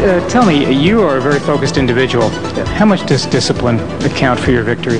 Uh, tell me, you are a very focused individual. How much does discipline account for your victory?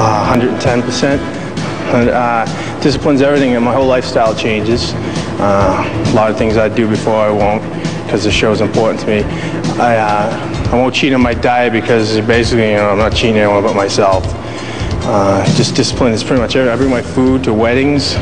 Uh, 110%. Uh, discipline's everything, and my whole lifestyle changes. Uh, a lot of things I do before I won't, because the show's important to me. I, uh, I won't cheat on my diet because basically, you know, I'm not cheating anyone but myself. Uh, just discipline is pretty much everything. I bring my food to weddings.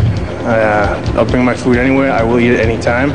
I'll bring my food anywhere. I will eat it anytime.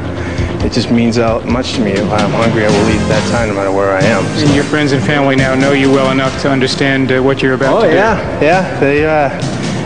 It just means out much to me. If I'm hungry, I will eat that time no matter where I am. And your friends and family now know you well enough to understand uh, what you're about Oh to do. yeah, yeah. They uh,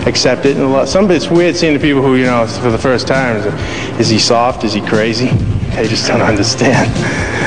accept it. And a lot, some it's weird seeing the people who you know for the first time. Is he soft? Is he crazy? They just don't understand.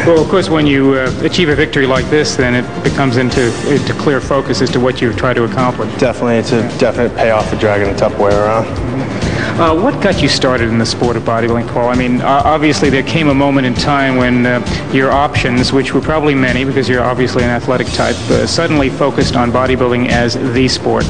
Well, of course, when you uh, achieve a victory like this, then it becomes into, into clear focus as to what you try to accomplish. Definitely, it's a definite payoff for dragging the Tupperware around. Uh, what got you started in the sport of bodybuilding, Paul? I mean, obviously there came a moment in time when uh, your options, which were probably many because you're obviously an athletic type, uh, suddenly focused on bodybuilding as the sport.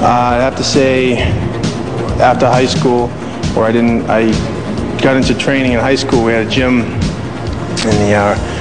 Uh, I have to say, after high school, where I didn't, I got into training in high school. We had a gym in the uh,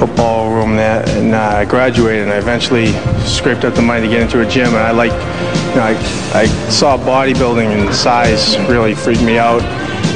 football room there, and uh, I graduated. And I eventually scraped up the money to get into a gym. And I like, you know, I, I saw bodybuilding and size really freaked me out.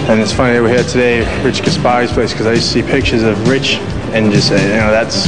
And it's funny that we're here today, Rich Gaspari's place, because I used to see pictures of Rich and just say, you know, that's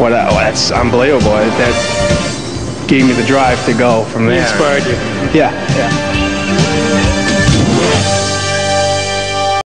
what, I, oh, that's unbelievable. That gave me the drive to go from He there. inspired you. Yeah, yeah.